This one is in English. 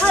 Bro,